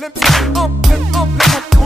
limp, up, limp, up, limp, up.